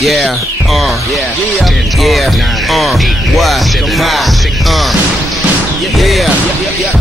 Yeah, uh, yeah, yeah, uh, what, ha, uh, yeah, yeah,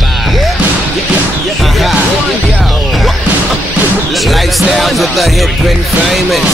Lifestyles of the hip and famous.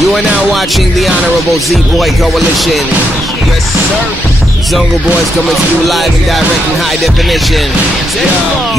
You are now watching the Honorable Z Boy Coalition. Yes, sir. Zongo Boys coming to you live and direct in high definition.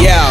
Yeah.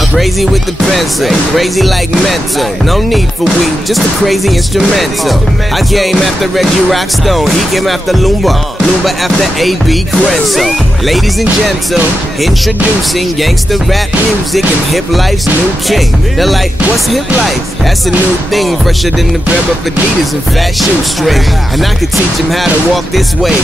I'm crazy with the pencil, crazy like mental. No need for weed, just a crazy instrumental. I came after Reggie Rockstone, he came after Lumba, Lumba after A.B. Crentsil. Ladies and gentle, introducing gangster rap music and hip life's new king. They're like, what's hip life? That's a new thing, fresher than the pair of Adidas and fat shoestrings. And I could teach him how to walk this way.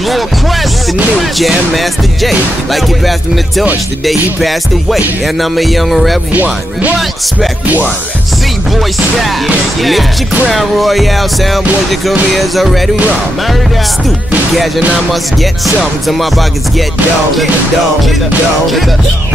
The new Jam Master Jay, like he passed him the torch the day he passed away. And I'm a young Rev Run. What? Spek Won. Z-Boy style. Yeah, Lift your crown, Royale. Sound boys, your career's already wrong. Murder. Stupid cash, and I must get some till my pockets get dull. Dull, dull.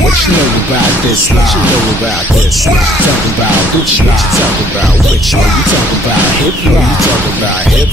What you know about this life? What you know about this life? Talking about which what you talking about? Which one you talking about? Hip hop. You talking about hip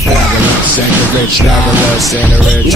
and the rich, fabulous and the rich.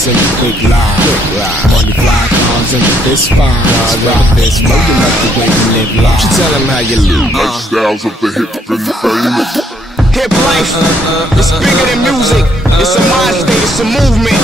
Fast and the quick line. Quick line. Money fly cars and the fist fine. Rock this, know you like the way we live life. You tell them how you live. Lifestyles of the hip and famous. Hip life, it's bigger than music. It's a mind state, it's a movement.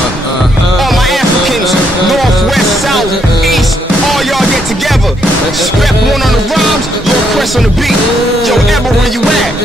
All my Africans, north, west, south, east, all y'all get together. Step one on the rhymes, yo press on the beat. Yo, ever where you at?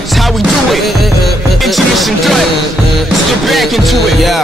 It's how we do it. Intuition done. Let's get back into it. Yeah.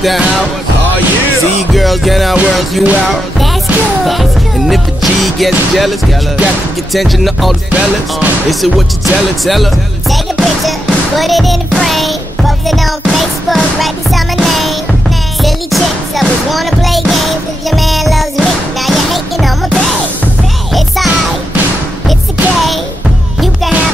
Can the house? Oh yeah. Z girls, can I work you out? That's cool. That's cool. And if a G gets jealous, you got to get attention to all the fellas. They say what you tell her, tell her. Take a picture, put it in the frame. Post it on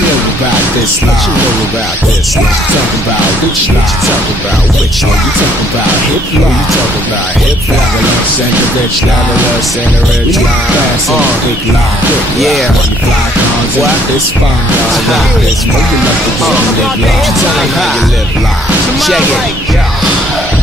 you know about this? What you know about this life? Talking about which life? You talking about which one? You talking about hip hop? You talking about hip hop? Fabulous and the rich, fabulous and the rich. Fast and the quick life. Yeah. Fly cars What? and this fine. This, know you like the we live life. You tell them how you live life. Check it.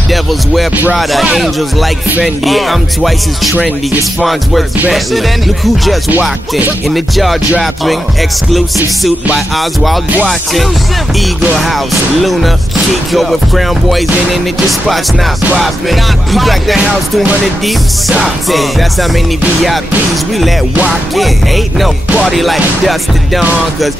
Devils wear Prada, angels like Fendi. I'm twice as trendy as Fonzworth Bentley. Look who just walked in, in the jaw dropping, exclusive suit by Ozwald Boateng. Eagle House, Luna, Kiko with Crown Boys in, and it just spots not popping. We back the house 200 deep, something. That's how many VIPs we let walk in. Ain't no party like dusk to dawn, cause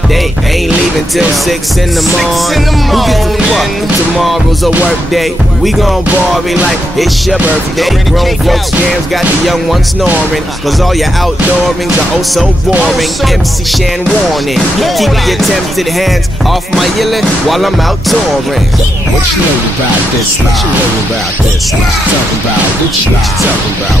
they ain't leaving till 6 in the morning. Who gives a fuck if tomorrow's a work day? We gon' party like it's your birthday. Grown folks jams got the young ones snoring. Cause all your outdoorings are oh so boring. Oh, MC Shan warning. Keep your tempted hands off my yelling while I'm out touring. What you know about this life? What you know about this life? What you talking about which life? You talking about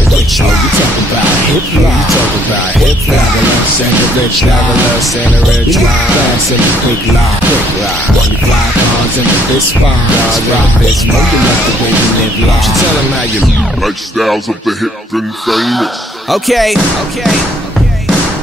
which one? You talking about hip hop? You talking about hip hop? Fabulous and the rich, fabulous and the rich. Fast and the quick life, quick life. Money fly cars and the fist fine. Rock this, know you like the way we live life. You tell them how you live. Lifestyles of the hip and famous. Okay, okay.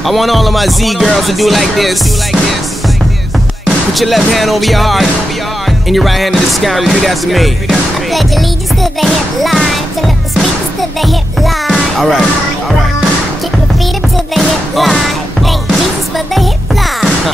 I want all of my Z girls to do like this. Put your left hand over your heart and your right hand to the sky. Repeat after me. I pledge allegiance to the hip line. Turn up the speakers to the hip line. All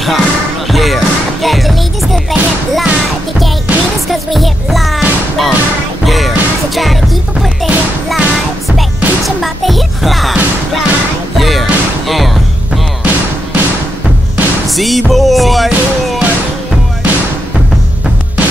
line. Yeah, Pledge yeah. allegiance to the hip line. You can't beat us cause we hip line. Uh, Right, yeah, right. So try to keep up with the hip line. Respect, teach 'em about the hip line. Right, Yeah, right. uh, Z Boy.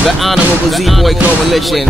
The Honorable Z Boy Coalition.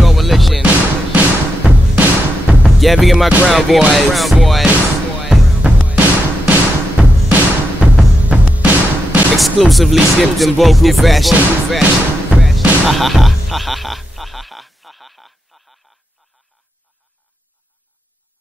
Yeah, ever get my crown, boys. Exclusively dipped in Boku fashion.